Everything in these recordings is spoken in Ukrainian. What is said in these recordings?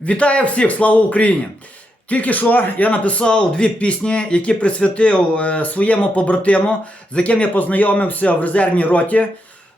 Вітаю всіх, слава Україні! Тільки що я написав дві пісні, які присвятив е, своєму побратиму, з яким я познайомився в резервній роті.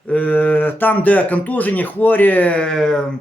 Е, там, де контужені, хворі, е,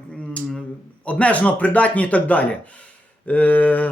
обмежено придатні і так далі.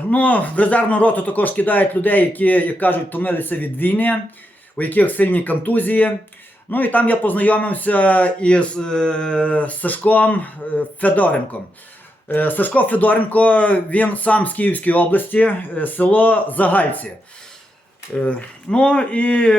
Ну, в резервну роту також кидають людей, які, як кажуть, втомилися від війни, у яких сильні контузії. Ну і там я познайомився із Сашком Федоренком. Е, Сашко Федоренко, він сам з Київської області, е, село Загальці. Е, Ну і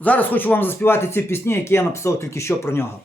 зараз хочу вам заспівати ці пісні, які я написав тільки що про нього.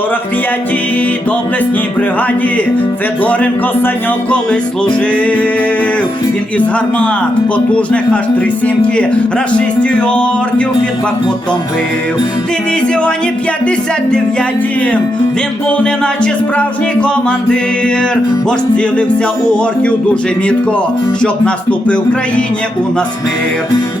45-й доблесній бригаді Федоренко Саньок колись служив. Він із гармат потужних аж три сімки, рашистів орків під Бахмутом бив. В дивізіоні 59-м він був неначе справжній командир, бо ж цілився у орків дуже мітко, щоб наступив країні у нас мир. В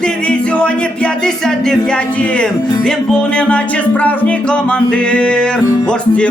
дивізіоні 59-м він був неначе справжній командир, бо ж цілився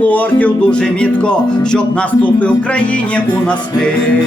у орків дуже мітко, щоб наступив країні у нас мир.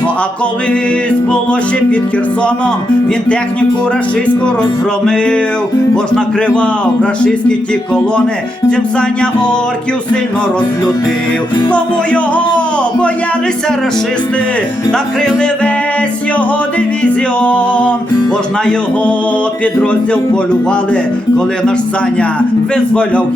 Ну а колись було ще під Херсоном, він техніку рашистську розгромив, бо ж накривав рашистські ті колони, цим Саня орків сильно розлютив. Тому його боялися рашисти, накрили весь його дивізіон, бо на його підрозділ полювали, коли наш Саня визволяв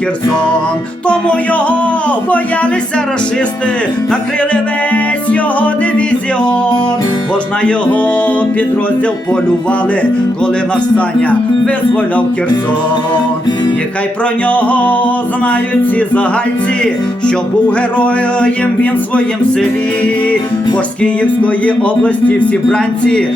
Херсон. Тому його боялися рашисти, накрили весь його дивізіон, бо на його підрозділ полювали, коли наш Саня визволяв Херсон. Нехай про нього знають ці загальці, що був героєм він в своїм селі, бо з Київської області всі бранці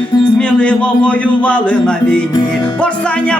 сміливо воювали на війні. Бо ж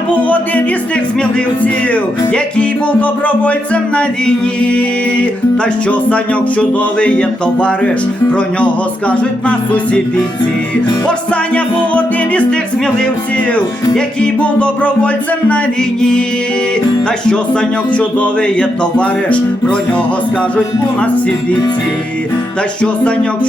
був один із тих сміливців, який був добровольцем на війні. Та що Саньок чудовий є товариш, про нього скажуть нас усі бійці. Бо ж Саня був один із тих сміливців, який був добровольцем на війні. Та що Саньок чудовий є товариш, про нього скажуть у нас всі бійці. Та що Саньок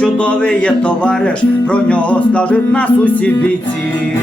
чудовий є товариш, про нього скажуть нас усі бійці.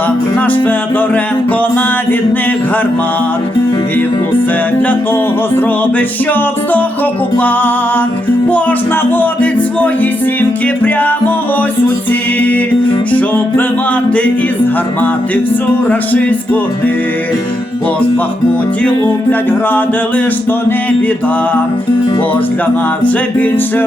Олександр наш Федоренко, навідник гармат. Він усе для того зробить, щоб здох окупант. Можна наводить свої сімки прямо ось у ціль, щоб бивати із гармати всю рашистську гниль. Бо ж Бахмуті луплять гради, лиш то не біда. Бо ж для нас вже більше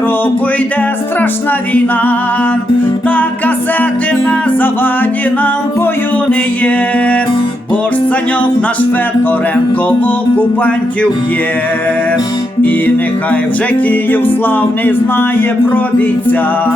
року йде страшна війна. Та касети на заваді нам бою не є. Бо ж Саньок наш Федоренко окупантів є. І нехай вже Київ славний знає про бійця,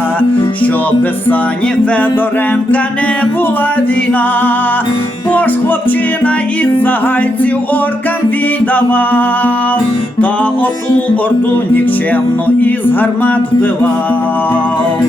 що без Сані Федоренка не була війна, бо ж хлопчина із загальців оркам віддавав, та оту орду нікчемну із гармат вбивав.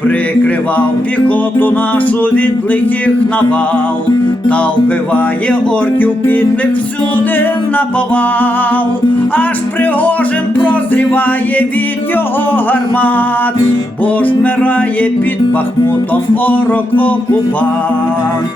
Прикривав піхоту нашу від лихих навал, та вбиває орків підлих всюди на повал, аж Пригожин прозріває від його гармат, бо ж вмирає під Бахмутом орок окупант.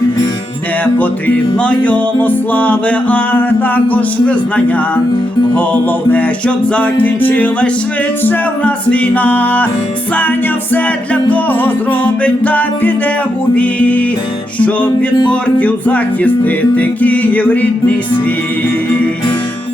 Не потрібно йому слави, а також визнання. Головне, щоб закінчилась швидше в нас війна. Саня все для того зробить та піде у бій, щоб від орків захистити Київ рідний свій.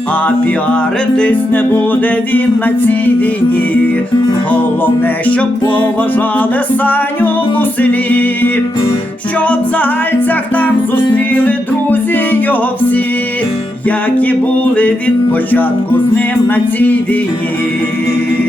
А піаритись не буде він на цій війні. Головне, щоб поважали Саню у селі, щоб в загальцях там зустріли друзі його всі, які були від початку з ним на цій війні.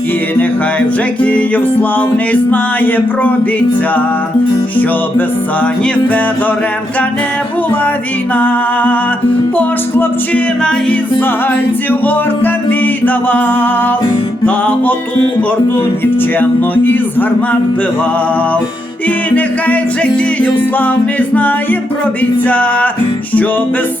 І нехай вже Київ славний знає про бійця, що без Сані Федоренка не була війна, бо ж хлопчина із загальців орка віддав. давав, та оту орду нікчемно із гармат бивав. І нехай вже Київ славний знає про бійця, що без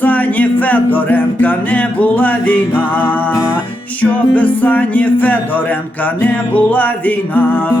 сані Федоренка не була війна, що без сані Федоренка не була війна.